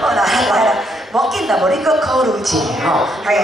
好啦，来啦，无紧啦，无你搁考虑一下吼。嘿，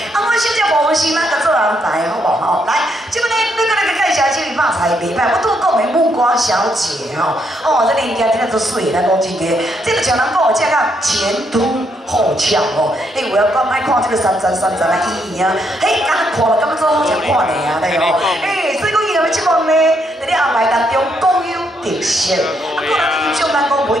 啊，我小姐无心咱甲做人才好无吼？来，即个呢，你搁来个介绍这位肉菜袂歹，我拄讲的。木瓜小姐吼，哦，这人家听得足水，咱讲真个，这个像人讲哦，这个前凸后翘哦，哎，我要讲爱看这个三层三层的。意义啊，嘿，刚看了，感觉做好像看的啊，对哦，哎，所以讲伊有要即讲呢，在你安排当中各有特色，啊，可能你上咱讲不一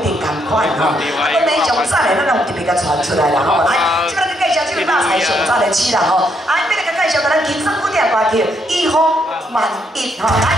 定同款吼，啊，上赞的，咱用特别甲传出来啦吼，来，这个来介绍这位肉菜上赞的起啦吼，啊，要来甲介绍咱金山古店歌曲《一风满意》吼，来，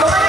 我们来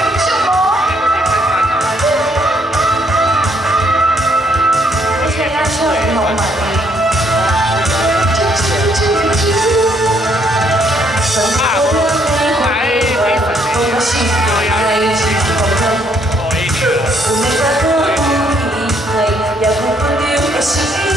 有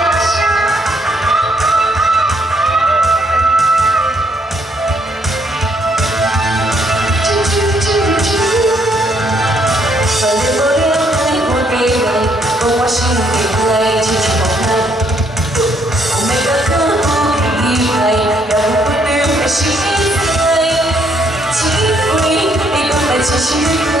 She's